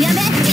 やめ。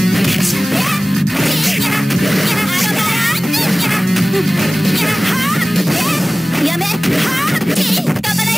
では